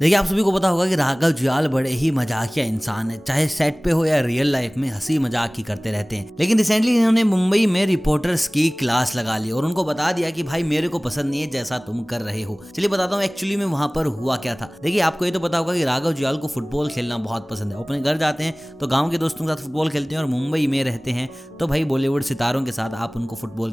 देखिए, आप सभी को पता होगा कि राघव जुयाल बड़े ही मजाकिया इंसान है। चाहे सेट पे हो या रियल लाइफ में, हँसी मज़ाक ही करते रहते हैं। लेकिन रिसेंटली इन्होंने मुंबई में रिपोर्टर्स की क्लास लगा ली और उनको बता दिया कि, भाई, मेरे को पसंद नहीं है जैसा तुम कर रहे हो। चलिए, बताता हूँ एक्चुअली में वहाँ पर हुआ क्या था। देखिए, आपको ये तो पता होगा कि राघव जुयाल को फुटबॉल खेलना बहुत पसंद है। अपने घर जाते हैं तो गाँव के दोस्तों के साथ फुटबॉल खेलते हैं और मुंबई में रहते हैं। तो भाई बॉलीवुड सितारों के साथ आप उनको फुटबॉल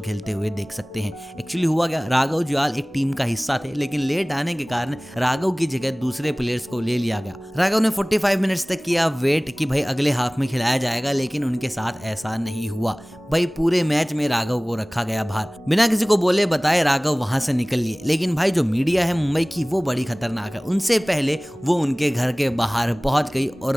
खेलते हुए देख सकते हैं। एक्चुअली हुआ क्या राघव जुयाल एक टीम का हिस्सा थे, लेकिन लेट आने के कारण राघव की जगह दूसरे प्लेयर्स को ले लिया गया। राघव ने 45 मिनट्स तक किया वेट कि भाई अगले हाफ़ में खिलाया जाएगा, लेकिन उनके साथ ऐसा नहीं हुआ। भाई पूरे मैच में राघव को रखा गया बाहर। बिना किसी को बोले बताए राघव वहाँ से निकल लिए। लेकिन भाई जो मीडिया है मुंबई की, वो बड़ी खतरनाक है। उनसे पहले वो उनके घर के बाहर पहुँच गई और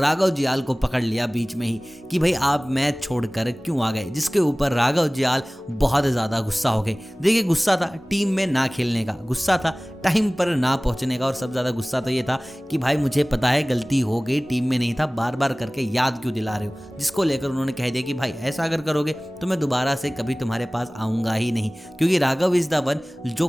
राघव जियाल को पकड़ लिया बीच में ही कि भाई आप मैच छोड़कर क्यों आ गए? जिसके ऊपर राघव जियाल बहुत ज़्यादा गुस्सा हो गए। देखिए, गुस्सा था टीम में ना खेलने का। गुस्सा था टाइम पर ना पहुँचने का और सबसे ज़्यादा गुस्सा तो ये था कि भाई मुझे पता है गलती हो गई, टीम में नहीं था बार बार करके याद क्यों दिला रहे हो? जिसको लेकर उन्होंने कह दिया कि भाई ऐसा अगर करोगे तो मैं दोबारा से कभी तुम्हारे पास आऊँगा ही नहीं। क्योंकि राघव इज़ द वन जो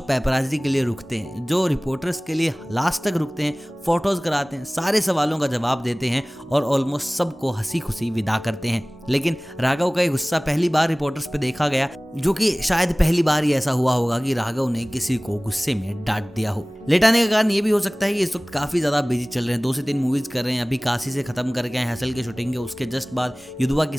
पेपराजी के लिए रुकते हैं, जो रिपोर्टर्स के लिए लास्ट तक रुकते हैं फ़ोटोज़ कराते हैं, सारे सवालों का जवाब देते हैं और ऑलमोस्ट सबको हँसी खुशी विदा करते हैं। लेकिन राघव का ये गुस्सा पहली बार रिपोर्टर्स पे देखा गया, जो कि शायद पहली बार ही ऐसा हुआ होगा कि राघव ने किसी को गुस्से में डांट दिया हो। लेटाने का कारण ये भी हो सकता है कि इस वक्त काफ़ी ज़्यादा बिज़ी चल रहे हैं। दो से तीन मूवीज़ कर रहे हैं। अभी काशी से खत्म करके आए हसल की शूटिंग के। उसके जस्ट बाद युद्धवा की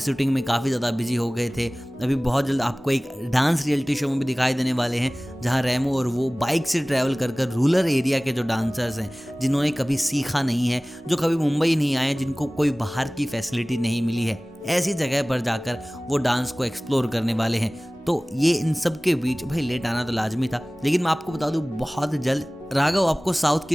शूटिंग में काफ़ी ज़्यादा बिज़ी हो गए थे। अभी बहुत जल्द आपको एक डांस रियलिटी शो में भी दिखाई देने वाले हैं, जहाँ रेमो और वो बाइक से ट्रैवल कर कर रूरल एरिया के जो डांसर्स हैं, जिन्होंने कभी सीखा नहीं है, जो कभी मुंबई नहीं आए, जिनको कोई बाहर की फैसिलिटी नहीं मिली है, ऐसी जगह पर जाकर वो डांस को एक्सप्लोर करने वाले हैं। तो ये इन सब के बीच भाई लेट आना तो लाजमी था। लेकिन मैं आपको बता दूँ, बहुत जल्द, राघव आपको साउथ की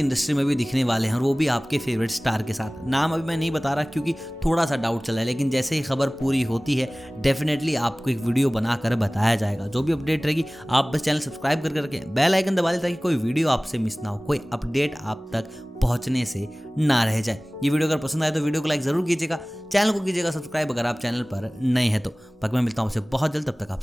इंडस्ट्री में भी दिखने वाले हैं और वो भी आपके फेवरेट स्टार के साथ। नाम अभी मैं नहीं बता रहा क्योंकि थोड़ा सा डाउट चला है, लेकिन जैसे ही खबर पूरी होती है डेफिनेटली आपको एक वीडियो बनाकर बताया जाएगा। जो भी अपडेट रहेगी, आप बस चैनल सब्सक्राइब कर करके बेल आइकन दबा लें ताकि कोई वीडियो आपसे मिस ना हो, कोई अपडेट आप तक पहुँचने से ना रह जाए। ये वीडियो अगर पसंद आए तो वीडियो को लाइक ज़रूर कीजिएगा। चैनल को कीजिएगा सब्सक्राइब अगर आप चैनल पर नए हैं तो। बाकी मैं मिलता हूँ आपसे बहुत जल्द, तब तक आप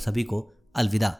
सभी को अलविदा